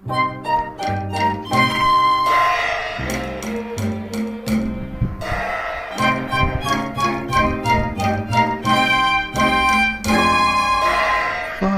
เฝ้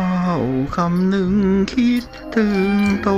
าคำหนึ่งคิดถึงโต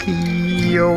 เกียว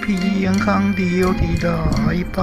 เพียงครั้งเดียวที่ได้ไป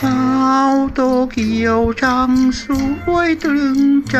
สาวโตเกียวช่างสวยตรึงใจ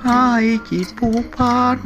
พายจิตผูกพัน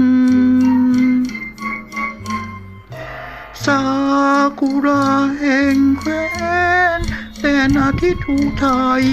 ซากุระแห่งแควนแดนอาทิตย์อุทัย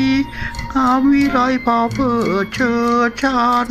งามวิไลเผ่าเพิดเชิดชัน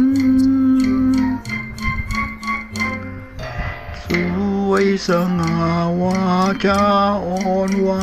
วยสง่าวาจาอ่อนหวา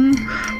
น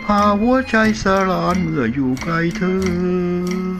พาหัวใจสลานเมื่ออยู่ใกล้เธอ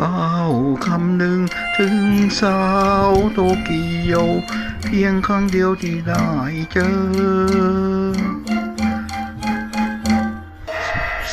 เฝ้าคำหนึ่งถึงสาวโตเกียว เพียงครั้งเดียวที่ได้เจอ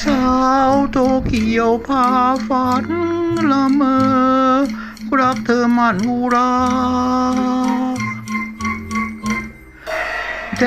สาวโตเกียวพาฝันละเมอ รักเธอมันอุราแด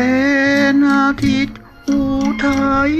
นอาทิตย์อุทัย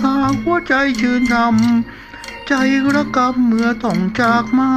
พาหัวใจชื่นชำ ใจระกำเมื่อต้องจากมา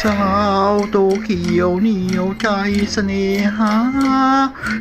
สาวโตเกียวเหนียวใจเสน่หา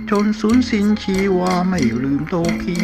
จนสูญสิ้นชีวาไม่ลืมโตเกี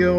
ยว